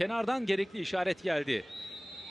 Kenardan gerekli işaret geldi.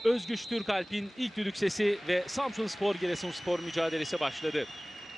Özgüç Türkalp'in ilk düdük sesi ve Samsun Spor Giresunspor mücadelesi başladı.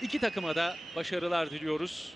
İki takıma da başarılar diliyoruz.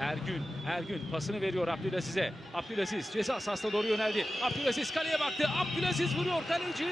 Ergün, Ergün pasını veriyor Abdülaziz'e. Abdülaziz ceza sahasına doğru yöneldi. Abdülaziz kaleye baktı. Abdülaziz vuruyor kaleci.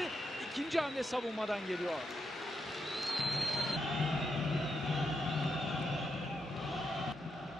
İkinci hamle savunmadan geliyor.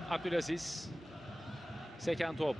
Abdülaziz. Seken top.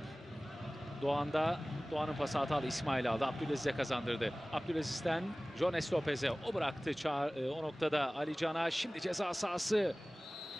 Doğan'da Doğan'ın pası hatalı İsmail aldı. Abdülaziz'e kazandırdı. Abdülaziz'den Jones Lopez'e o bıraktı. Çağ- e, o noktada Ali Can'a şimdi ceza sahası.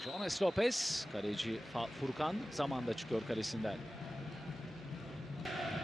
Jones Lopez kaleci Furkan zamanda çıkıyor kalesinden.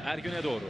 Ergün'e doğru.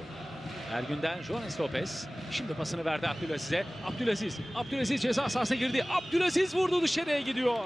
Ergün'den Jones Lopez. Şimdi pasını verdi Abdülaziz'e. Abdülaziz. Abdülaziz ceza sahasına girdi. Abdülaziz vurdu dışarıya gidiyor.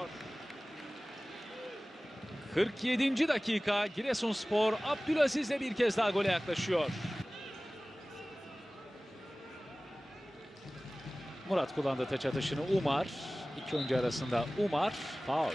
47. dakika Giresunspor Abdülaziz'le bir kez daha gole yaklaşıyor. Murat kullandı taç atışını Umar. İki oyuncu arasında Umar faul.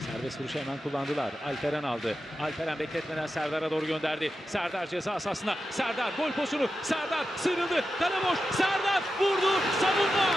Serbest vuruşu hemen kullandılar. Alperen aldı. Alperen bekletmeden Serdar'a doğru gönderdi. Serdar ceza sahasına. Serdar gol pozisyonu. Serdar sıyrıldı. Kale boş. Serdar vurdu. Savunma.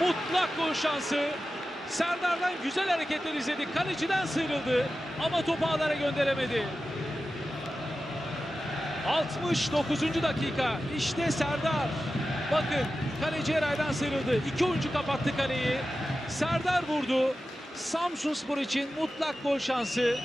Mutlak gol şansı. Serdar'dan güzel hareketler izledik. Kaleciden sıyrıldı ama topu ağlara gönderemedi. 69. dakika. İşte Serdar. Bakın kaleci Eray'dan sıyrıldı. İki oyuncu kapattı kaleyi. Serdar vurdu. Samsun Spor için mutlak gol şansı.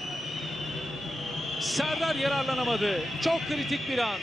Serdar yararlanamadı. Çok kritik bir an.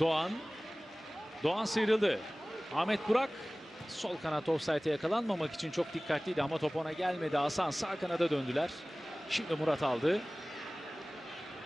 Doğan. Doğan sıyrıldı. Ahmet Burak sol kanat offside'e yakalanmamak için çok dikkatliydi ama top ona gelmedi. Hasan sağ kanada döndüler. Şimdi Murat aldı.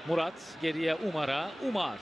Murat geriye Umar'a. Umar.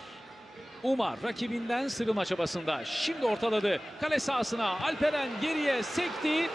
Umar rakibinden sıyrılma çabasında. Şimdi ortaladı. Kale sahasına Alperen geriye sekti.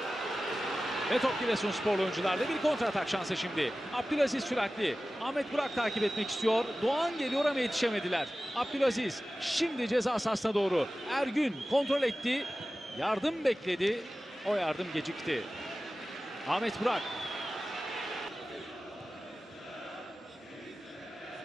Ve top Giresunsporlu oyuncularla bir kontratak şansı şimdi. Abdülaziz süratli. Ahmet Burak takip etmek istiyor. Doğan geliyor ama yetişemediler. Abdülaziz şimdi ceza sahasına doğru. Ergün kontrol etti. Yardım bekledi. O yardım gecikti. Ahmet Burak.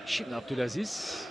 Şimdi Abdülaziz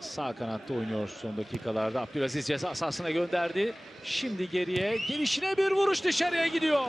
sağ kanatta oynuyor son dakikalarda. Abdülaziz ceza sahasına gönderdi. Şimdi geriye gelişine bir vuruş dışarıya gidiyor.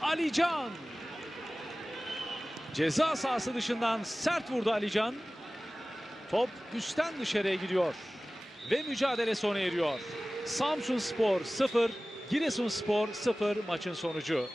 Alican. Ceza sahası dışından sert vurdu Alican. Top üstten dışarıya gidiyor. Ve mücadele sona eriyor. Samsun Spor 0, Giresun Spor 0 maçın sonucu.